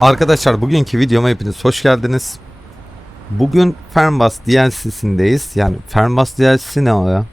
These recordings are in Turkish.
Arkadaşlar bugünkü videoma hepiniz hoş geldiniz. Bugün Fernbus DLC'sindeyiz. Yani Fernbus DLC ne o ya?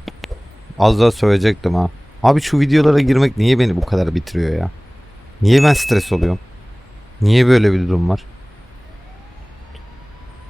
Az daha söyleyecektim ha. Abi şu videolara girmek niye beni bu kadar bitiriyor ya? Niye ben stres oluyorum? Niye böyle bir durum var?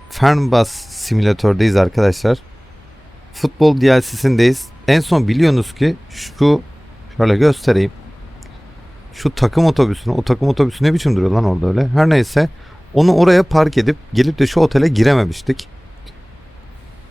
Fernbus simülatördeyiz arkadaşlar. Futbol DLC'sindeyiz. En son biliyorsunuz ki şu şöyle göstereyim. Şu takım otobüsünü, o takım otobüsü ne biçim duruyor lan orada öyle. Her neyse onu oraya park edip gelip de şu otele girememiştik.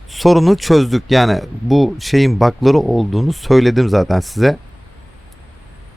Sorunu çözdük. Yani bu şeyin bakları olduğunu söyledim zaten size.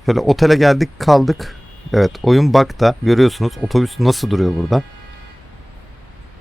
Şöyle otele geldik kaldık. Evet oyun bakta görüyorsunuz otobüs nasıl duruyor burada.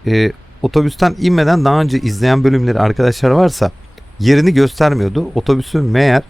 Ee, otobüsten inmeden daha önce izleyen bölümleri arkadaşlar varsa yerini göstermiyordu. Otobüsü meğer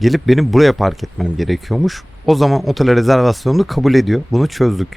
gelip benim buraya park etmem gerekiyormuş. O zaman otele rezervasyonunu kabul ediyor. Bunu çözdük.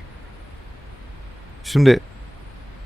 Şimdi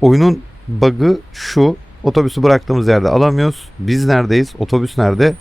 oyunun bug'ı şu. Otobüsü bıraktığımız yerde alamıyoruz. Biz neredeyiz? Otobüs nerede?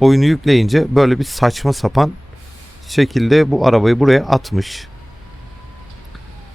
Oyunu yükleyince böyle bir saçma sapan şekilde bu arabayı buraya atmış.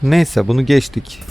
Neyse bunu geçtik.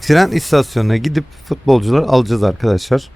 Tren istasyonuna gidip futbolcuları alacağız arkadaşlar.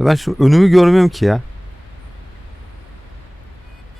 Ben şu önümü görmüyorum ki ya.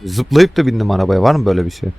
Zıplayıp da bindim arabaya. Var mı böyle bir şey?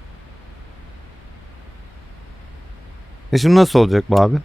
E şimdi nasıl olacak bu abi?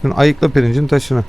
Şimdi ayıkla pirincin taşını.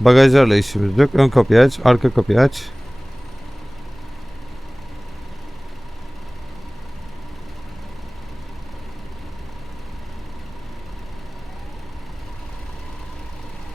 Bagajlarla işimiz yok. Ön kapıyı aç, arka kapıyı aç.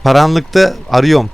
Karanlıkta arıyorum.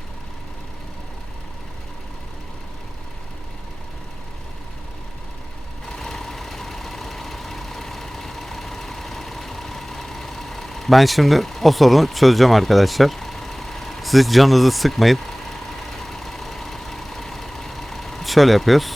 Ben şimdi o sorunu çözeceğim arkadaşlar. Siz canınızı sıkmayın. Şöyle yapıyoruz.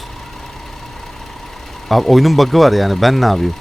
Abi oyunun bug'ı var yani ben ne yapayım?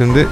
Şimdi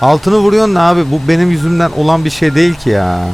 altını vuruyorsun abi bu benim yüzümden olan bir şey değil ki ya.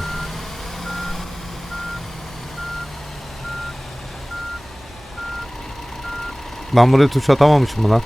Ben buraya tuş atamamışım mı lan?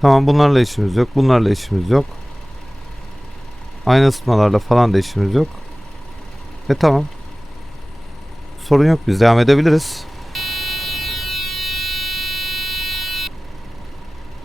Tamam bunlarla işimiz yok. Bunlarla işimiz yok. Aynı ısıtmalarla falan da işimiz yok. E tamam. Sorun yok biz devam edebiliriz.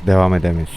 Devam edemeyiz.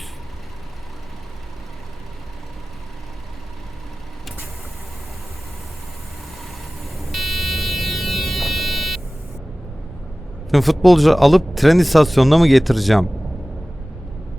Şimdi futbolcu alıp tren istasyonuna mı getireceğim?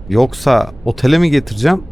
Yoksa otele mi getireceğim?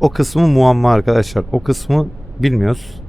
O kısmı muamma arkadaşlar. O kısmı bilmiyoruz.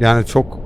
Yani çok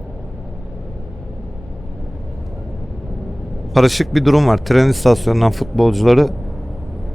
karışık bir durum var. Tren istasyonundan futbolcuları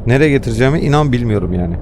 nereye getireceğimi inan bilmiyorum yani.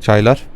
Çaylar.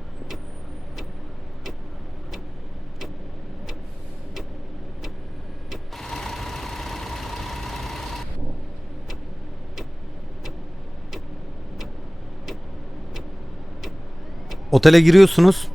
Otele giriyorsunuz.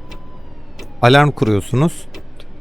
Alarm kuruyorsunuz.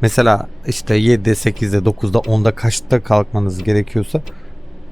Mesela işte 7'de, 8'de, 9'da, 10'da kaçta kalkmanız gerekiyorsa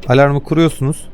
alarmı kuruyorsunuz.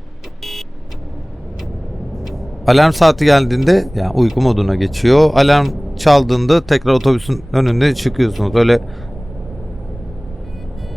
Alarm saati geldiğinde yani uyku moduna geçiyor. Alarm çaldığında tekrar otobüsün önünde çıkıyorsunuz. Öyle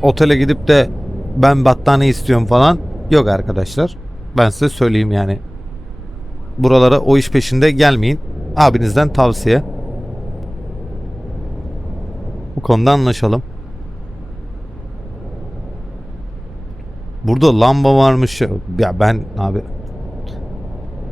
otele gidip de ben battaniye istiyorum falan yok arkadaşlar. Ben size söyleyeyim yani. Buralara o iş peşinde gelmeyin. Abinizden tavsiye. Bu konuda anlaşalım. Burada lamba varmış. Ya ben abi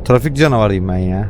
trafik canavarıyım ben ya.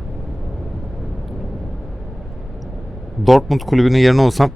Dortmund kulübünün yerine olsam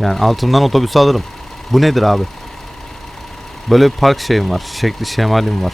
yani altından otobüsü alırım. Bu nedir abi? Böyle bir park şeyim var. Şekli şemalim var.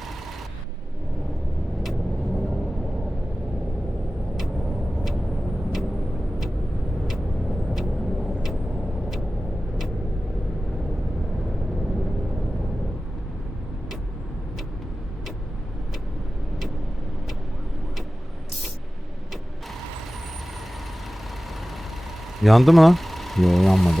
Yandı mı lan? Yok yanmadı.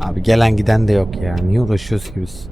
Abi gelen giden de yok ya. Niye uğraşıyoruz ki biz?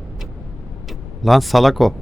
Lan salak o.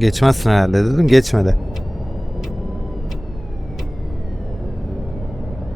Geçmezsin herhalde dedim. Geçmedi.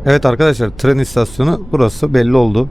Evet arkadaşlar tren istasyonu burası belli oldu.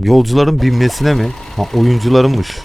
Yolcuların binmesine mi? Ha oyuncularınmış.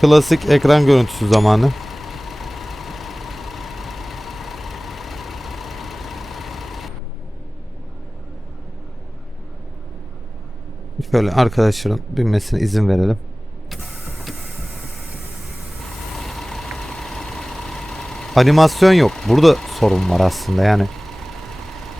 Klasik ekran görüntüsü zamanı. Şöyle arkadaşların binmesine izin verelim. Animasyon yok. Burada sorun var aslında yani.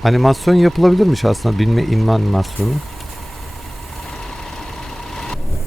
Animasyon yapılabilirmiş aslında binme inme animasyonu.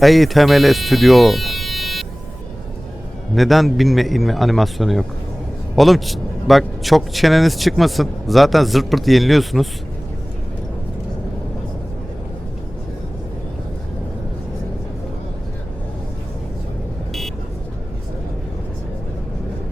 Ey TML Studio. Neden binme inme animasyonu yok? Oğlum bak çok çeneniz çıkmasın. Zaten zırt pırt yeniliyorsunuz.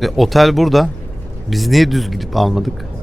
E, otel burada. Biz niye düz gidip almadık?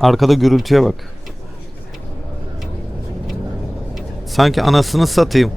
Arkada gürültüye bak. Sanki anasını satayım.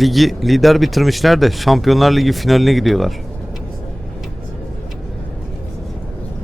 Ligi lider bitirmişler de Şampiyonlar Ligi finaline gidiyorlar.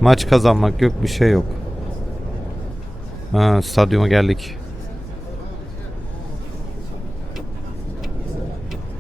Maç kazanmak yok bir şey yok. Ha, stadyuma geldik.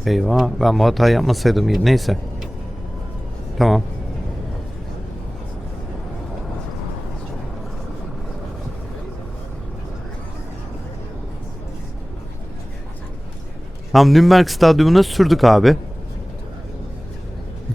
Eyvah ben bu hatayı yapmasaydım iyi. Neyse. Tamam. Tam Nürnberg stadyumuna sürdük abi.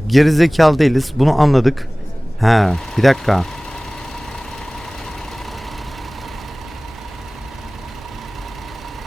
Gerizekalı değiliz. Bunu anladık. Ha, bir dakika.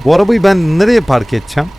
Bu arabayı ben nereye park edeceğim?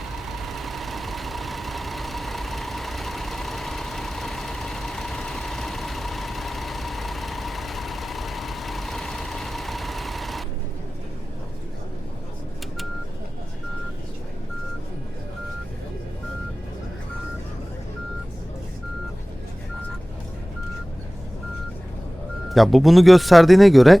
Ya bu bunu gösterdiğine göre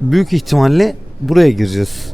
büyük ihtimalle buraya gireceğiz.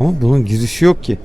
Ama bunun girişi yok ki.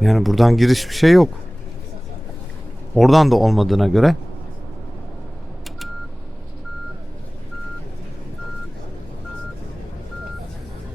Yani buradan giriş bir şey yok. Oradan da olmadığına göre.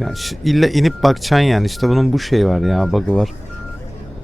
Ya şu- illa inip bakacaksın yani işte bunun bu şey var ya bug'ı var.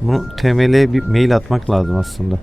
Bunu TML'ye bir mail atmak lazım aslında.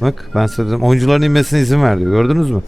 Bak ben size dedim oyuncuların inmesine izin verdi gördünüz mü?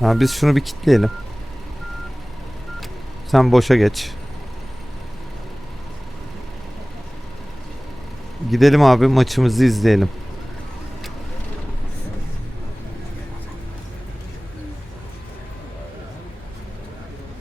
Ha, biz şunu bir kitleyelim. Sen boşa geç. Gidelim abi maçımızı izleyelim.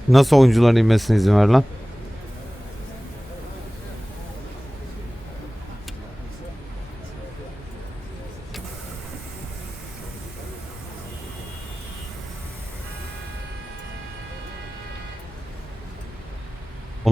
Nasıl oyuncuların inmesine izin ver lan?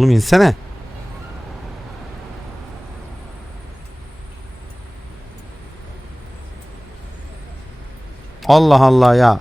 Oğlum insene. Allah Allah ya.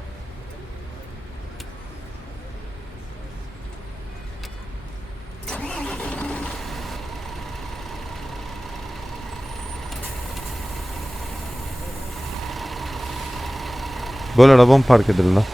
Böyle araba mı park edilir lan?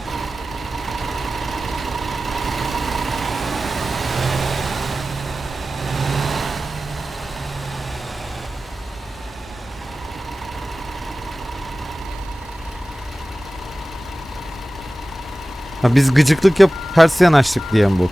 Ha, biz gıcıklık yap ters yanaştık diyen bu.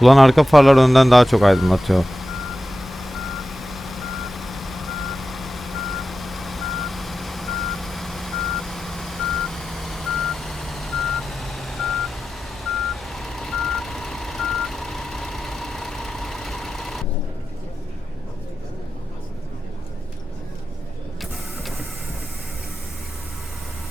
Ulan arka farlar önden daha çok aydınlatıyor.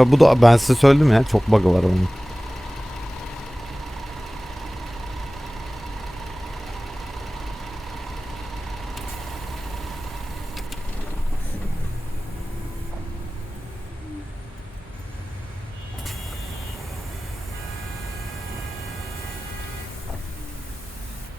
Tabi bu da ben size söyledim ya çok bug'ı var onun.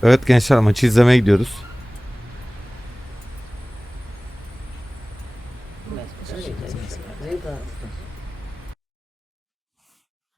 Evet gençler maçı izlemeye gidiyoruz.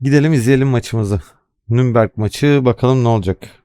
Gidelim izleyelim maçımızı. Nürnberg maçı bakalım ne olacak.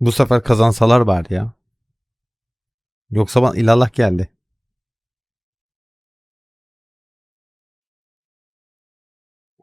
Bu sefer kazansalar var ya. Yoksa bana ilallah geldi.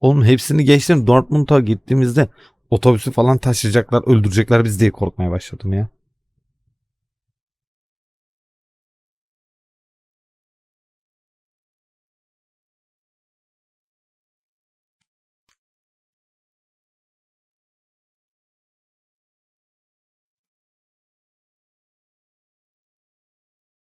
Oğlum hepsini geçtim. Dortmund'a gittiğimizde otobüsü falan taşıyacaklar, öldürecekler biz diye korkmaya başladım ya.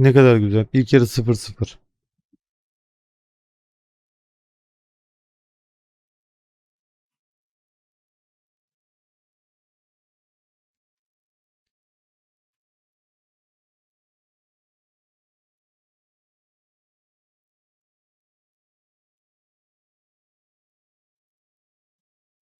Ne kadar güzel. İlk yarı 0-0.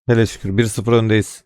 Hele şükür 1-0 öndeyiz.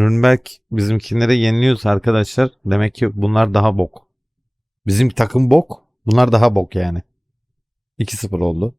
Nürnberg bizimkinlere yeniliyorsa arkadaşlar demek ki bunlar daha bok. Bizim takım bok. Bunlar daha bok yani. 2-0 oldu.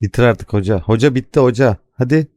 Bitir artık hoca. Hoca bitti hoca. Hadi.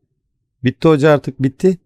Bitti hoca artık bitti.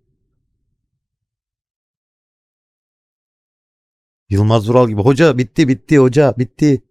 Yılmaz Vural gibi. Hoca bitti bitti hoca bitti.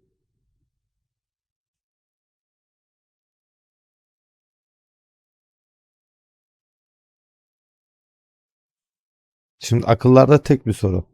Şimdi akıllarda tek bir soru.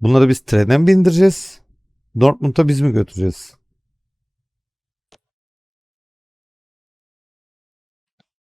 Bunları biz trene mi bindireceğiz? Dortmund'a biz mi götüreceğiz?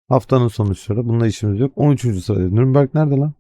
Haftanın sonuçları. Bununla işimiz yok. 13. sırada. Nürnberg nerede lan?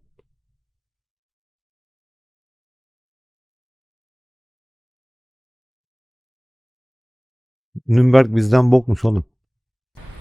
Nürnberg bizden bokmuş oğlum.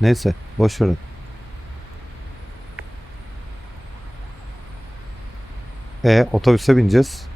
Neyse boş verin. E otobüse bineceğiz.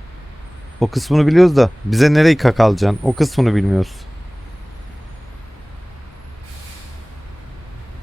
O kısmını biliyoruz da bize nereyi kakalacaksın? O kısmını bilmiyoruz.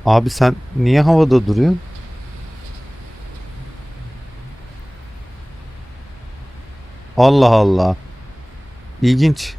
Abi sen niye havada duruyorsun? Allah Allah. İlginç.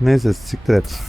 Neyse siktir et.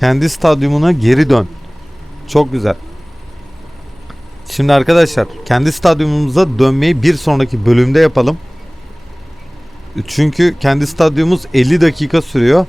Kendi stadyumuna geri dön. Çok güzel. Şimdi arkadaşlar kendi stadyumumuza dönmeyi bir sonraki bölümde yapalım. Çünkü kendi stadyumumuz 50 dakika sürüyor.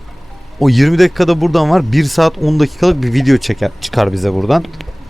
O 20 dakikada buradan var. 1 saat 10 dakikalık bir video çeker çıkar bize buradan.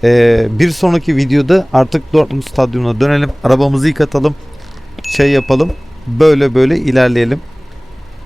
Ee, bir sonraki videoda artık Dortmund stadyumuna dönelim. Arabamızı yıkatalım. Şey yapalım. Böyle böyle ilerleyelim.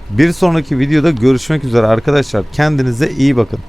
Bir sonraki videoda görüşmek üzere arkadaşlar. Kendinize iyi bakın.